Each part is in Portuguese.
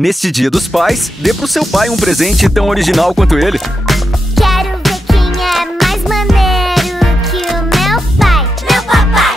Neste Dia dos Pais, dê pro seu pai um presente tão original quanto ele. Quero ver quem é mais maneiro que o meu pai. Meu papai.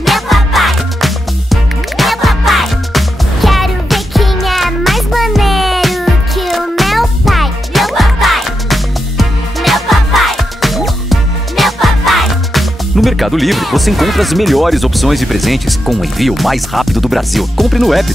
Meu papai. Meu papai. Quero ver quem é mais maneiro que o meu pai. Meu papai. Meu papai. Meu papai. No Mercado Livre, você encontra as melhores opções de presentes com o envio mais rápido do Brasil. Compre no app.